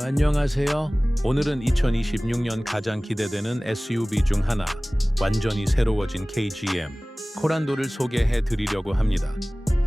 안녕하세요. 오늘은 2026년 가장 기대되는 SUV 중 하나, 완전히 새로워진 KGM 코란도를 소개해 드리려고 합니다.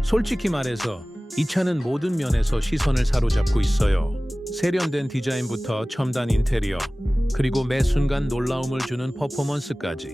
솔직히 말해서 이 차는 모든 면에서 시선을 사로잡고 있어요. 세련된 디자인부터 첨단 인테리어, 그리고 매 순간 놀라움을 주는 퍼포먼스까지.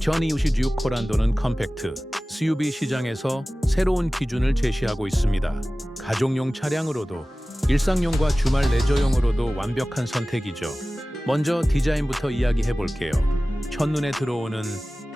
전26 코란도는 컴팩트, SUV 시장에서 새로운 기준을 제시하고 있습니다. 가족용 차량으로도 일상용과 주말 레저용으로도 완벽한 선택이죠. 먼저 디자인부터 이야기해 볼게요. 첫눈에 들어오는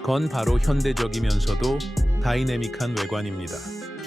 건 바로 현대적이면서도 다이내믹한 외관입니다.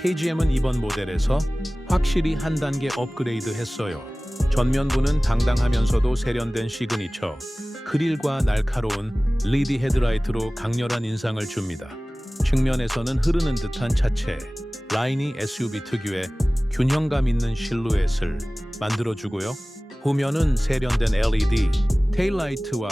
KGM은 이번 모델에서 확실히 한 단계 업그레이드 했어요. 전면부는 당당하면서도 세련된 시그니처, 그릴과 날카로운 리디 헤드라이트로 강렬한 인상을 줍니다. 측면에서는 흐르는 듯한 차체, 라인이 SUV 특유의 균형감 있는 실루엣을 만들어주고요. 후면은 세련된 LED, 테일라이트와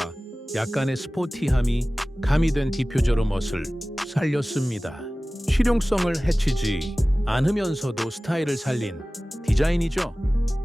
약간의 스포티함이 가미된 디퓨저로 멋을 살렸습니다. 실용성을 해치지 않으면서도 스타일을 살린 디자인이죠.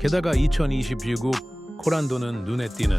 게다가 2026 코란도는 눈에 띄는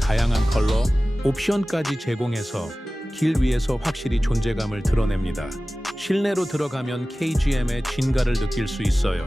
다양한 컬러, 옵션까지 제공해서 길 위에서 확실히 존재감을 드러냅니다. 실내로 들어가면 KGM의 진가를 느낄 수 있어요.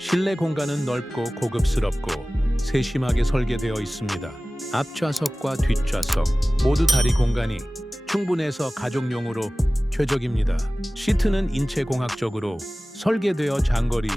실내 공간은 넓고 고급스럽고 세심하게 설계되어 있습니다. 앞좌석과 뒷좌석 모두 다리 공간이 충분해서 가족용으로 최적입니다. 시트는 인체공학적으로 설계되어 장거리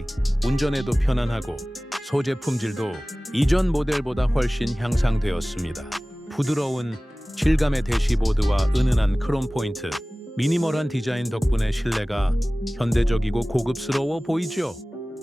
운전에도 편안하고 소재 품질도 이전 모델보다 훨씬 향상되었습니다. 부드러운 질감의 대시보드와 은은한 크롬 포인트, 미니멀한 디자인 덕분에 실내가 현대적이고 고급스러워 보이죠.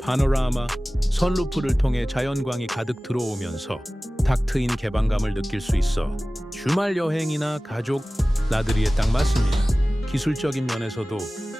파노라마, 선루프를 통해 자연광이 가득 들어오면서 탁 트인 개방감을 느낄 수 있어 주말 여행이나 가족 나들이에 딱 맞습니다. 기술적인 면에서도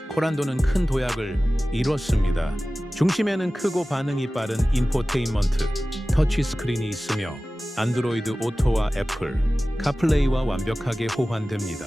코란도는 큰 도약을 이뤘습니다. 중심에는 크고 반응이 빠른 인포테인먼트, 터치 스크린이 있으며 안드로이드 오토와 애플, 카플레이와 완벽하게 호환됩니다.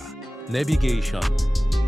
내비게이션,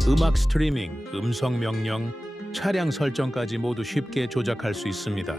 음악 스트리밍, 음성 명령, 차량 설정까지 모두 쉽게 조작할 수 있습니다.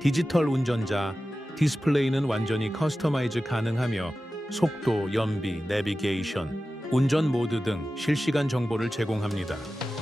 디지털 운전자, 디스플레이는 완전히 커스터마이즈 가능하며 속도, 연비, 내비게이션, 운전 모드 등 실시간 정보를 제공합니다.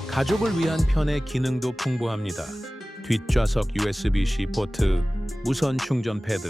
가족을 위한 편의 기능도 풍부합니다. 뒷좌석 USB-C 포트, 무선 충전 패드,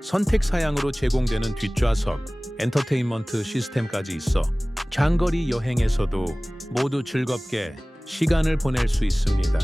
선택 사양으로 제공되는 뒷좌석, 엔터테인먼트 시스템까지 있어 장거리 여행에서도 모두 즐겁게 시간을 보낼 수 있습니다.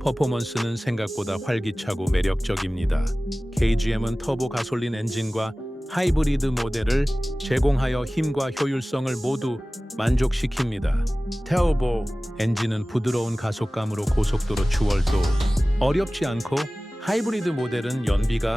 퍼포먼스는 생각보다 활기차고 매력적입니다. KGM은 터보 가솔린 엔진과 하이브리드 모델을 제공하여 힘과 효율성을 모두 만족시킵니다. 테어보 엔진은 부드러운 가속감으로 고속도로 추월도 어렵지 않고 하이브리드 모델은 연비가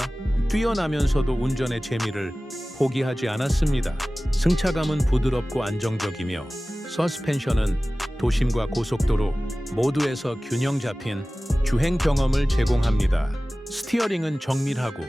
뛰어나면서도 운전의 재미를 포기하지 않았습니다. 승차감은 부드럽고 안정적이며 서스펜션은 도심과 고속도로 모두에서 균형 잡힌 주행 경험을 제공합니다. 스티어링은 정밀하고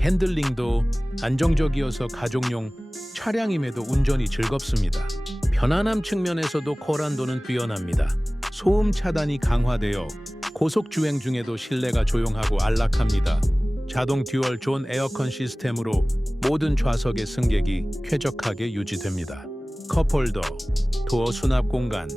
핸들링도 안정적이어서 가족용 차량임에도 운전이 즐겁습니다. 편안함 측면에서도 코란도는 뛰어납니다. 소음 차단이 강화되어 고속 주행 중에도 실내가 조용하고 안락합니다. 자동 듀얼 존 에어컨 시스템으로 모든 좌석의 승객이 쾌적하게 유지됩니다. 컵홀더, 도어 수납 공간,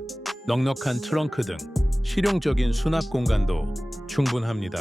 넉넉한 트렁크 등 실용적인 수납 공간도 충분합니다.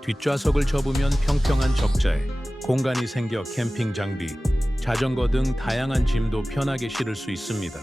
뒷좌석을 접으면 평평한 적자에 공간이 생겨 캠핑 장비, 자전거 등 다양한 짐도 편하게 실을 수 있습니다.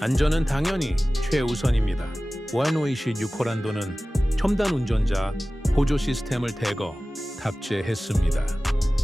안전은 당연히 최우선입니다. 126 코란도는 첨단 운전자 보조 시스템을 대거 탑재했습니다.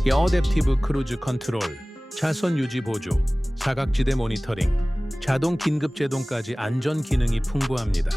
어댑티브 크루즈 컨트롤, 차선 유지 보조, 사각지대 모니터링, 자동 긴급 제동까지 안전 기능이 풍부합니다.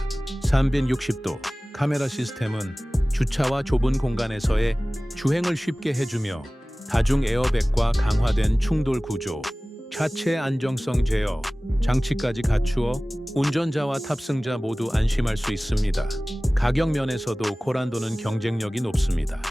360도 카메라 시스템은 주차와 좁은 공간에서의 주행을 쉽게 해주며 다중 에어백과 강화된 충돌 구조, 차체 안정성 제어, 장치까지 갖추어 운전자와 탑승자 모두 안심할 수 있습니다. 가격 면에서도 코란도는 경쟁력이 높습니다.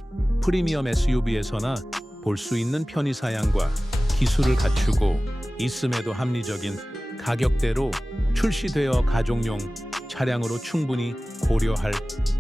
프리미엄 SUV에서나 볼 수 있는 편의 사양과 기술을 갖추고 있음에도 합리적인 가격대로 출시되어 가족용 차량으로 충분히 고려할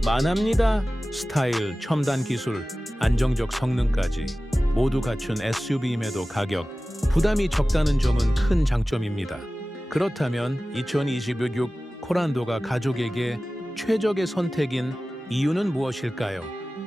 만합니다. 스타일, 첨단 기술, 안정적 성능까지 모두 갖춘 SUV임에도 가격 부담이 적다는 점은 큰 장점입니다. 그렇다면 2026 코란도가 가족에게 최적의 선택인 이유는 무엇일까요?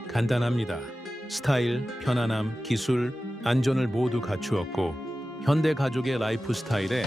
간단합니다. 스타일, 편안함, 기술, 안전을 모두 갖추었고 현대 가족의 라이프 스타일에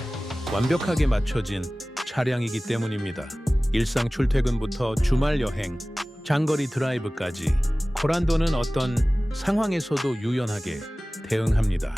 완벽하게 맞춰진 차량이기 때문입니다. 일상 출퇴근부터 주말 여행, 장거리 드라이브까지 코란도는 어떤 상황에서도 유연하게 대응합니다.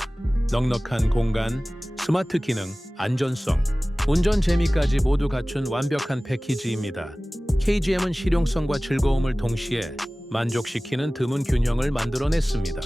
넉넉한 공간, 스마트 기능, 안전성, 운전 재미까지 모두 갖춘 완벽한 패키지입니다. KGM은 실용성과 즐거움을 동시에 만족시키는 드문 균형을 만들어냈습니다.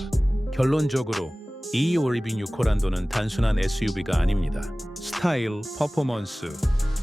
결론적으로 이 올리빙 유코란도는 단순한 SUV가 아닙니다. 스타일, 퍼포먼스,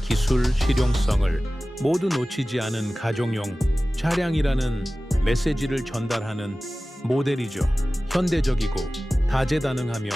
기술, 실용성을 모두 놓치지 않은 가족용 차량이라는 메시지를 전달하는 모델이죠. 현대적이고 다재다능하며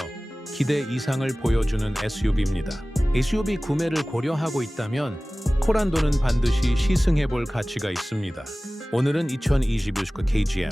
기대 이상을 보여주는 SUV입니다. SUV 구매를 고려하고 있다면 코란도는 반드시 시승해 볼 가치가 있습니다. 오늘은 2026 KGM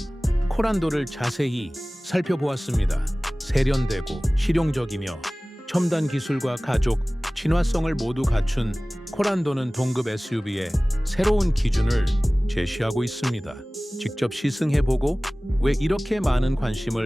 코란도를 자세히 살펴보았습니다. 세련되고 실용적이며 첨단 기술과 가족 친화성을 모두 갖춘 코란도는 동급 SUV의 새로운 기준을 제시하고 있습니다. 직접 시승해보고 왜 이렇게 많은 관심을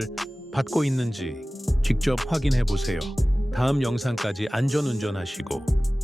받고 있는지 직접 확인해 보세요. 다음 영상까지 안전 운전하시고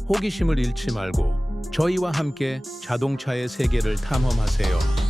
호기심을 잃지 말고 저희와 함께 자동차의 세계를 탐험하세요.